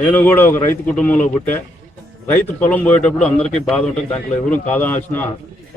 నేను కూడా ఒక రైతు కుటుంబంలో పుట్టే. రైతు పొలం పోయేటప్పుడు అందరికీ బాధ ఉంటుంది. దాంట్లో ఎవరు కాదనాల్సిన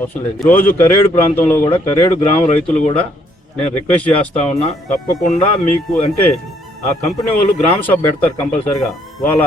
అవసరం లేదు. ఈరోజు రోజు కరేడు ప్రాంతంలో కూడా కరేడు గ్రామ రైతులు కూడా నేను రిక్వెస్ట్ చేస్తా ఉన్నా తప్పకుండా మీకు అంటే ఆ కంపెనీ వాళ్ళు గ్రామ సభ పెడతారు కంపల్సరిగా. వాళ్ళ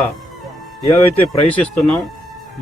ఏవైతే ప్రైస్ ఇస్తున్నాం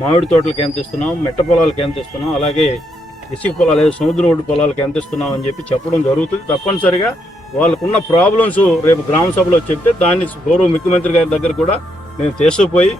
మామిడి తోటలకు ఎంత ఇస్తున్నాం మెట్ట పొలాలకు ఎంత ఇస్తున్నాం అలాగే ఇసుక పొలాలు లేదా సముద్ర ఒడ్డు పొలాలకు ఎంత ఇస్తున్నాం అని చెప్పి చెప్పడం జరుగుతుంది. తప్పనిసరిగా వాళ్ళకున్న ప్రాబ్లమ్స్ రేపు గ్రామ సభలో చెప్తే దాన్ని గౌరవ ముఖ్యమంత్రి గారి దగ్గర కూడా నేను తీసుకుపోయి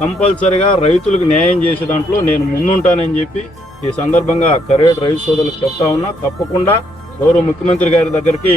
కంపల్సరిగా రైతులకు న్యాయం చేసే దాంట్లో నేను ముందుంటానని చెప్పి ఈ సందర్భంగా కరేడ్ రైతు సోదరులకు చెప్తా ఉన్నా. తప్పకుండా గౌరవ ముఖ్యమంత్రి గారి దగ్గరికి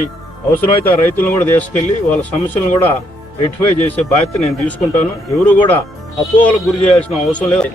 అవసరమైతే ఆ రైతులను కూడా తీసుకెళ్ళి వాళ్ళ సమస్యలను కూడా రెటిఫై చేసే బాధ్యత నేను తీసుకుంటాను. ఎవరు కూడా అపోహలకు గురి చేయాల్సిన అవసరం లేదు.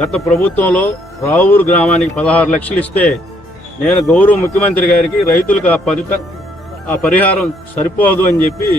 గత ప్రభుత్వంలో రావూరు గ్రామానికి పదహారు లక్షలు ఇస్తే నేను గౌరవ ముఖ్యమంత్రి గారికి రైతులకు ఆ పరి ఆ పరిహారం సరిపోదు అని చెప్పి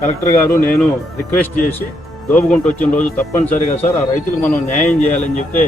కలెక్టర్ గారు నేను రిక్వెస్ట్ చేసి దోపుకుంటూ వచ్చిన రోజు తప్పనిసరిగా సార్ ఆ రైతులకు మనం న్యాయం చేయాలని చెప్తే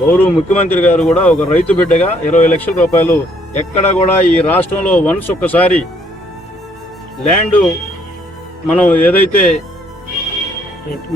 గౌరవ ముఖ్యమంత్రి గారు కూడా ఒక రైతు బిడ్డగా ఇరవై లక్షల రూపాయలు ఎక్కడ కూడా ఈ రాష్ట్రంలో వన్స్ ఒక్కసారి ల్యాండ్ మనం ఏదైతే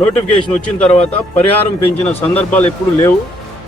నోటిఫికేషన్ వచ్చిన తర్వాత పరిహారం పెంచిన సందర్భాలు ఎప్పుడు లేవు.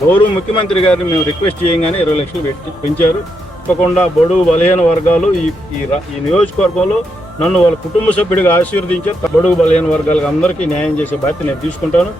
గౌరవ ముఖ్యమంత్రి గారిని మేము రిక్వెస్ట్ చేయగానే ఇరవై లక్షలు పెట్టి పెంచారు. తప్పకుండా బడుగు బలహీన వర్గాలు ఈ ఈ ఈ నియోజకవర్గంలో నన్ను వాళ్ళ కుటుంబ సభ్యుడిగా ఆశీర్వదించారు బడుగు బలహీన వర్గాలకు అందరికీ న్యాయం చేసే బాధ్యత నేను తీసుకుంటాను.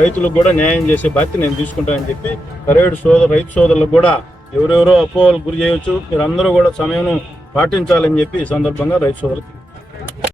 రైతులకు కూడా న్యాయం చేసే బాధ్యత నేను తీసుకుంటానని చెప్పి ప్రైవేటు సోదర రైతు సోదరులకు కూడా ఎవరెవరో అపోహలు గురి చేయవచ్చు. మీరందరూ కూడా సమయం పాటించాలని చెప్పి ఈ సందర్భంగా రైతు సోదరులకు